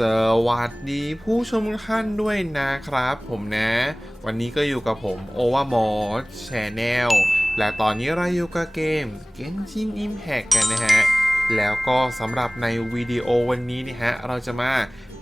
สวัสดีผู้ชมทุกท่านด้วยนะครับ ผมนะ วันนี้ก็อยู่กับผมโอวา m อ s ช n แนลและตอนนี้เราอยู่กับเกม Genshin Impact กันนะฮะ แล้วก็สำหรับในวิดีโอวันนี้นะฮะ เราจะมา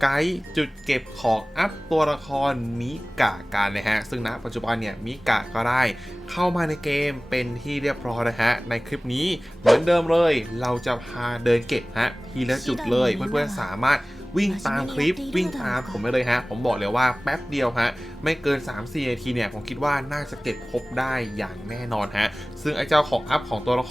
ไกด์จุดเก็บของอัพตัวละครมิกะกันนะฮะ ซึ่งณปัจจุบันเนี่ยมิกะก็ได้เข้ามาในเกมเป็นที่เรียบร้อยนะฮะ ในคลิปนี้เหมือนเดิมเลย เราจะพาเดินเก็บฮะทีละจุดเลยเพื่อนๆสามารถ วิ่งตามคลิปวิ่งตามผมไปเลยฮะ ผมบอกเลยว่าแป๊บเดียวฮะ ไม่เกิน 3-4นาทีเนี่ย ผมคิดว่าน่าจะเก็บครบได้อย่างแน่นอนฮะ ซึ่งไอ้เจ้าของอัพของตัวละค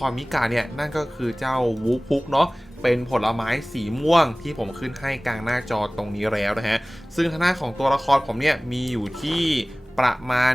รมิกาเนี่ย นั่นก็คือเจ้าวูพุกเนาะเป็นผลไม้สีม่วงที่ผมขึ้นให้กลางหน้าจอตรงนี้แล้วนะฮะ ซึ่งทางหน้าของตัวละครผมเนี่ยมีอยู่ที่ประมาณ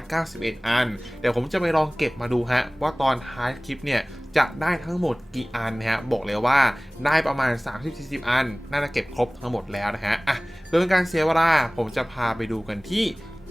191 อัน เดี๋ยวผมจะไปลองเก็บมาดูฮะ ว่าตอนท้ายคลิปเนี่ย จะได้ทั้งหมดกี่อันนะฮะบอกเลยว่าได้ประมาณ 30-40 อัน น่าจะเก็บครบทั้งหมดแล้วนะฮะอะเพื่อเป็นการเสียเวลาผมจะพาไปดูกันที่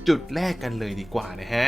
จุดแรกกันเลยดีกว่านะฮะ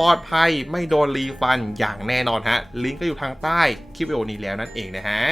ปลอดภัยไม่โดนรีฟันอย่างแน่นอนฮะ ลิงก์ก็อยู่ทางใต้คลิปวิดีโอนี้แล้วนั่นเองนะฮะ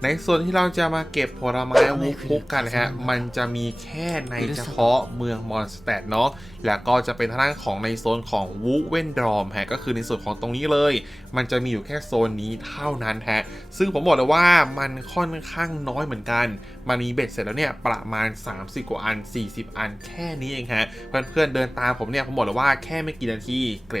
ในส่วนที่เราจะมาเก็บผลไม้วูคุกกันนะฮะ มันจะมีแค่ในเฉพาะเมืองมอนสเตดเนาะ แล้วก็จะเป็นทางด้านของในโซนของวูเวนดรอมฮะ ก็คือในส่วนของตรงนี้เลย มันจะมีอยู่แค่โซนนี้เท่านั้นฮะ ซึ่งผมบอกเลยว่ามันค่อนข้างน้อยเหมือนกัน มันมีเบ็ดเสร็จแล้วเนี่ยประมาณ 30 กว่าอัน 40 อันแค่นี้เองฮะ เพื่อนๆเดินตามผมเนี่ยผมบอกเลยว่าแค่ไม่กี่นาทีเก็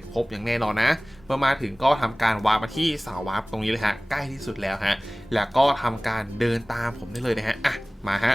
บครบอย่างแน่นอนนะ เมื่อมาถึงก็ทำการวาร์ปมาที่เสาวาร์ปตรงนี้เลยฮะ ใกล้ที่สุดแล้วฮะ แล้วก็ทำการเดินตามผมได้เลยนะฮะอะมาฮะ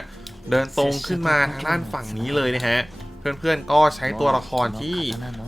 เดินตรงขึ้นมาทางด้านฝั่งนี้เลยนะฮะเพื่อนๆ ก็ใช้ตัวละครที่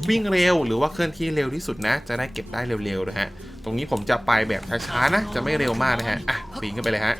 วิ่งเร็วหรือว่าเคลื่อนที่เร็วที่สุดนะ จะได้เก็บได้เร็วๆนะฮะ ตรงนี้ผมจะไปแบบช้าๆนะ จะไม่เร็วมากนะฮะ อะปีนขึ้นไปเลยฮะ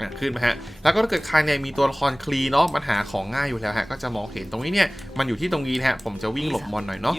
อะขึ้นมาฮะ แล้วก็ถ้าเกิดใครเนี่ยมีตัวละครคลีเนาะมันหาของง่ายอยู่แล้วฮะ ก็จะมองเห็นตรงนี้เนี่ย มันอยู่ที่ตรงนี้นะฮะ ผมจะวิ่งหลบมอนหน่อยเนาะ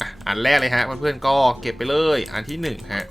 อะ อันแรกเลยฮะ เพื่อนๆ ก็เก็บไปเลย อันที่1ฮะ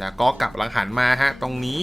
แล้วก็กลับหลังหันมาฮะ ตรงนี้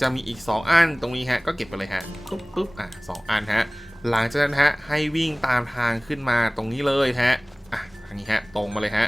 จะมีอีก 2 อันตรงนี้ฮะ ก็เก็บไปเลยฮะปุ๊บปุ๊บอะสองอันฮะ หลังจากนั้นฮะ ให้วิ่งตามทางขึ้นมาตรงนี้เลยฮะอะอันนี้ฮะ ตรงมาเลยฮะ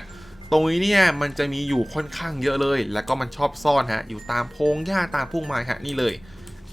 ตรงนี้เนี่ยมันจะมีอยู่ค่อนข้างเยอะเลย แล้วก็มันชอบซ่อนฮะ อยู่ตามโพงหญ้าตามพุ่มไม้ฮะนี่เลย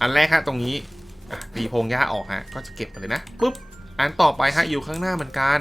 อันแรกฮะตรงนี้อะตีโพงหญ้าออกฮะ ก็จะเก็บไปเลยนะปุ๊บ อันต่อไปฮะอยู่ข้างหน้าเหมือนกัน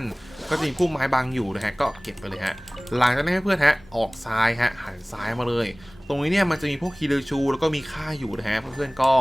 ก็จะมีพุ่มไม้บังอยู่นะฮะก็เก็บไปเลยฮะหลังจากนั้นให้เพื่อนฮะออกซ้ายฮะหันซ้ายมาเลย ตรงนี้เนี่ยมันจะมีพวกคีเดชูแล้วก็มีค่าอยู่นะฮะเพื่อนๆก็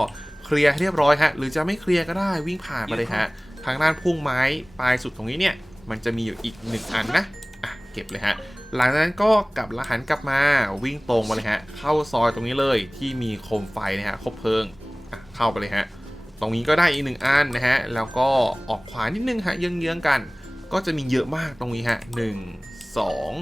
เคลียร์ให้เรียบร้อยฮะหรือจะไม่เคลียร์ก็ได้วิ่งผ่านไปเลยฮะทางด้านพุ่มไม้ปลายสุดตรงนี้เนี่ยมันจะมีอยู่อีกหนึ่งอันนะอะเก็บเลยฮะหลังจากนั้นก็กลับละหันกลับมาวิ่งตรงมาเลยฮะเข้าซอยตรงนี้เลยที่มีโคมไฟนะฮะคบเพลิงอะเข้าไปเลยฮะ ตรงนี้ก็ได้อีกหนึ่งอันนะฮะ แล้วก็ออกขวานิดนึงฮะเยื้องๆกัน ก็จะมีเยอะมากตรงนี้ฮะหนึ่งสอง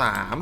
สาม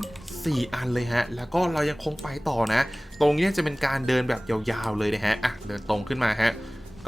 สี่อันเลยฮะ แล้วก็เรายังคงไปต่อนะ ตรงนี้จะเป็นการเดินแบบยาวๆเลยนะฮะ อะ เดินตรงขึ้นมาฮะ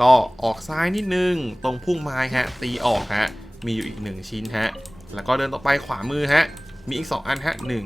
ก็ออกซ้ายนิดนึง ตรงพุ่งไม้ฮะ ตีออกฮะ มีอยู่อีกหนึ่งชิ้นฮะ แล้วก็เดินต่อไปขวามือฮะ มีอีก 2 อันฮะหนึ่ง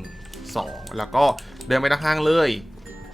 สองแล้วก็เดินไปทางข้างเลย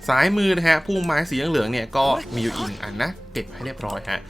ซ้ายมือนะฮะพุ่มไม้สีเหลืองเนี่ยก็มีอยู่อีกอันนะเก็บให้เรียบร้อยฮะ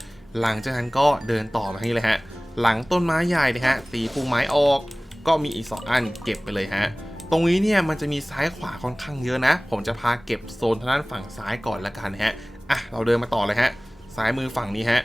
หลังจากนั้นก็เดินต่อมาที่เลยฮะหลังต้นไม้ใหญ่นะฮะตีพุ่มไม้ออก ก็มีอีก 2 อันเก็บไปเลยฮะตรงนี้เนี่ยมันจะมีซ้ายขวาค่อนข้างเยอะนะ ผมจะพาเก็บโซนทางด้านฝั่งซ้ายก่อนละกันฮะอะเราเดินมาต่อเลยฮะซ้ายมือฝั่งนี้ฮะ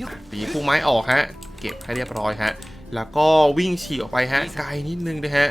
อะตีพุ่มไม้ออกฮะเก็บให้เรียบร้อยฮะแล้วก็วิ่งฉีกออกไปฮะไกลนิดนึงนะฮะ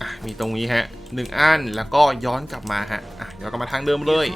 อะมีตรงนี้ฮะ หนึ่งอันแล้วก็ย้อนกลับมาฮะอะย้อนกลับมาทางเดิมเลย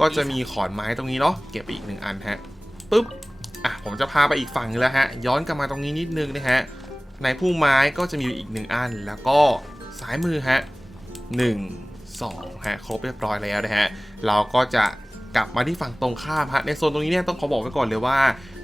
ก็จะมีขอนไม้ตรงนี้เนาะเก็บไปอีกหนึ่งอันฮะปึ๊บอะผมจะพาไปอีกฝั่งนึงแล้วฮะย้อนกลับมาตรงนี้นิดนึงนะฮะในพุ่มไม้ก็จะมีอีกหนึ่งอัน แล้วก็ซ้ายมือฮะหนึ่งสองฮะครบเรียบร้อยแล้วนะฮะเราก็จะ กลับมาที่ฝั่งตรงข้ามฮะในโซนตรงนี้เนี่ยต้องขอบอกไว้ก่อนเลยว่า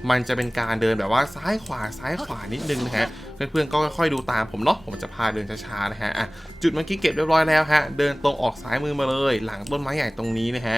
มันจะเป็นการเดินแบบว่าซ้ายขวาซ้ายขวานิดนึงนะฮะเพื่อนๆก็ค่อยๆดูตามผมเนาะผมจะพาเดินช้าๆนะฮะอะจุดเมื่อกี้เก็บเรียบร้อยแล้วฮะเดินตรงออกซ้ายมือมาเลย หลังต้นไม้ใหญ่ตรงนี้นะฮะ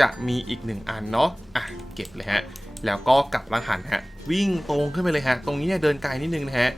จะมีอีกหนึ่งอันเนาะอะเก็บเลยฮะแล้วก็กลับหลังหันฮะวิ่งตรงขึ้นไปเลยฮะตรงนี้เนี่ยเดินไกลนิดนึงนะฮะ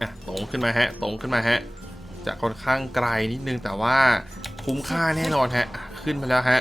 อะตรงขึ้นมาฮะตรงขึ้นมาฮะจะค่อนข้างไกลนิดนึงแต่ว่าคุ้มค่าแน่นอนฮะขึ้นมาแล้วฮะ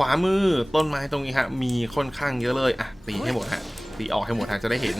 วามือต้นไม้ตรงนี้ฮะมีค่อนข้างเยอะเลยอะตีให้หมดฮะตีออกให้หมดฮะจะได้เห็น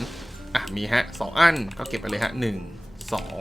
อะมีฮะสองอันก็เก็บไปเลยฮะหนึ่งสอง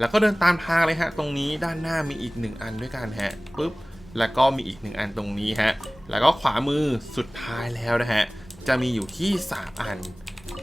แล้วก็เดินตามทางเลยฮะ ตรงนี้ด้านหน้ามีอีกหนึ่งอันด้วยกันฮะปุ๊บแล้วก็มีอีกหนึ่งอันตรงนี้ฮะแล้วก็ขวามือสุดท้ายแล้วนะฮะจะมีอยู่ที่สามอัน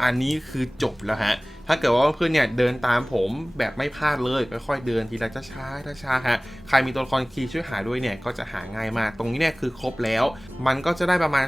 อันนี้คือจบแล้วฮะ ถ้าเกิดว่าเพื่อนเนี่ยเดินตามผมแบบไม่พลาดเลยค่อยๆเดินทีละช้าๆช้าๆฮะ ใครมีตัวละครคีย์ช่วยหาด้วยเนี่ยก็จะหาง่ายมาก ตรงนี้เนี่ยคือครบแล้ว มันก็จะได้ประมาณ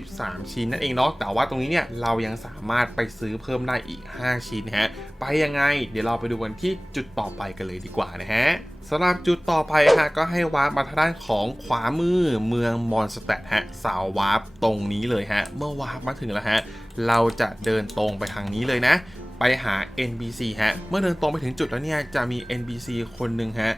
33 ชิ้นนั่นเองเนาะ แต่ว่าตรงนี้เนี่ยเรายังสามารถไปซื้อเพิ่มได้อีก 5 ชิ้นฮะ ไปยังไง เดี๋ยวเราไปดูกันที่จุดต่อไปกันเลยดีกว่านะฮะสำหรับจุดต่อไปฮะก็ให้วาร์ปมาทางด้านของขวามือเมืองมอนสเตทฮะสาววาร์ปตรงนี้เลยฮะ เมื่อวาร์ปมาถึงแล้วฮะ เราจะเดินตรงไปทางนี้เลยนะ ไปหา NPC ฮะ เมื่อเดินตรงไปถึงจุดแล้วเนี่ยจะมี NPC คนหนึ่งฮะ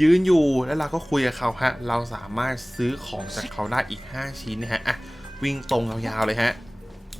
ยืนอยู่แล้วเราก็คุยกับเขาฮะ เราสามารถซื้อของจากเขาได้อีก 5 ชิ้นนะฮะอะวิ่งตรงยาวๆเลยฮะ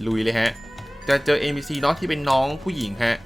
ลุยเลยฮะจะเจอ NPC เน้องที่เป็นน้องผู้หญิงฮะ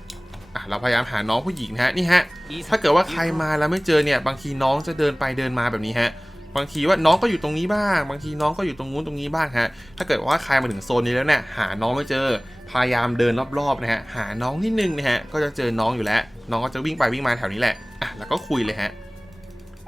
อะเราพยายามหาน้องผู้หญิงนะฮะนี่ฮะถ้าเกิดว่าใครมาแล้วไม่เจอเนี่ย บางทีน้องจะเดินไปเดินมาแบบนี้ฮะบางทีว่าน้องก็อยู่ตรงนี้บ้าง บางทีน้องก็อยู่ตรงนู้นตรงนี้บ้างฮะ ถ้าเกิดว่าใครมาถึงโซนนี้แล้วเนี่ยหาน้องไม่เจอ พยายามเดินรอบๆนะฮะ หาน้องนิดนึงนะฮะ ก็จะเจอน้องอยู่แล้ว น้องก็จะวิ่งไปวิ่งมาแถวนี้แหละ อะ แล้วก็คุยเลยฮะ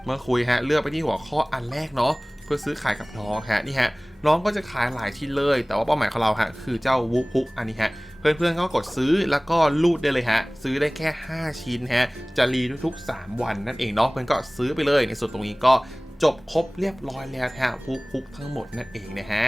เมื่อคุยฮะ เลือกไปที่หัวข้ออันแรกเนาะ เพื่อซื้อขายกับน้องฮะนี่ฮะน้องก็จะขายหลายที่เลย แต่ว่าเป้าหมายของเราฮะคือเจ้าวูพุกอันนี้ฮะเพื่อนๆก็กดซื้อแล้วก็ลูดได้เลยฮะซื้อได้แค่ 5 ชิ้นฮะจะรีทุกๆ 3 วันนั่นเองเนาะเพื่อนก็ซื้อไปเลยในส่วนตรงนี้ก็จบครบเรียบร้อยแล้วฮะพุกพุกทั้งหมดนั่นเองนะฮะ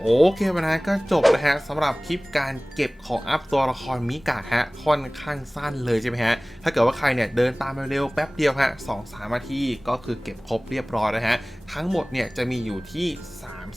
โอเควันนี้ก็จบนะฮะสำหรับคลิปการเก็บของอัพตัวละครมิกะฮะค่อนข้างสั้นเลยใช่ไหมฮะ ถ้าเกิดว่าใครเนี่ยเดินตามเร็วแป๊บเดียวฮะสองสามนาทีก็คือเก็บครบเรียบร้อยนะฮะ ทั้งหมดเนี่ยจะมีอยู่ที่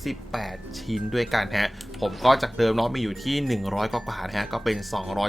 38 ชิ้นด้วยกันฮะ ผมก็จากเดิมเนาะมีอยู่ที่ 100 กว่าๆนะฮะ ก็เป็น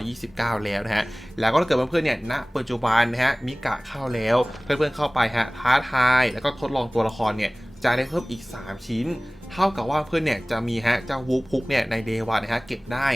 229 แล้วนะฮะ แล้วก็ถ้าเกิดเพื่อนๆเนี่ยณปัจจุบันนะฮะมิกะเข้าแล้วเพื่อนๆเข้าไปฮะท้าทายแล้วก็ทดลองตัวละครเนี่ย จะได้เพิ่มอีก 3 ชิ้น เท่ากับว่าเพื่อนเนี่ยจะมีฮะเจ้าวูฟพุกเนี่ยในเดวันนะฮะเก็บได้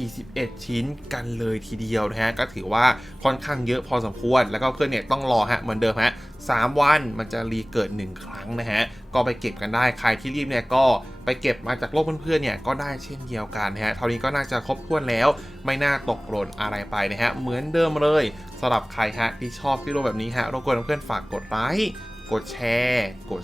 41 ชิ้นกันเลยทีเดียวนะฮะก็ถือว่าค่อนข้างเยอะพอสมควร แล้วก็เพื่อนเนี่ยต้องรอฮะเหมือนเดิมฮะ3วันมันจะรีเกิด 1 ครั้งนะฮะก็ไปเก็บกันได้ใครที่รีบเนี่ยก็ไปเก็บมาจากโลกเพื่อนๆเนี่ยก็ได้เช่นเดียวกันนะฮะเท่านี้ก็น่าจะครบถ้วนแล้ว ไม่น่าตกหล่นอะไรไปนะฮะเหมือนเดิมเลยสำหรับใครฮะที่ชอบที่โลแบบนี้ฮะรบกวนเพื่อนฝากกดไลค์ กดแชร์ กด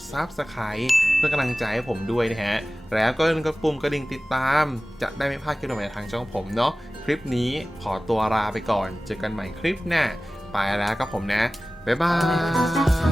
Subscribe เพื่อกำลังใจให้ผมด้วยนะฮะ แล้วก็กดปุ่มกระดิ่งติดตาม จะได้ไม่พลาดคลิปใหม่ทางช่องผมเนาะคลิปนี้ขอตัวลาไปก่อน เจอกันใหม่คลิปหน้า ไปแล้วกับผมนะ บ๊ายบา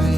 ย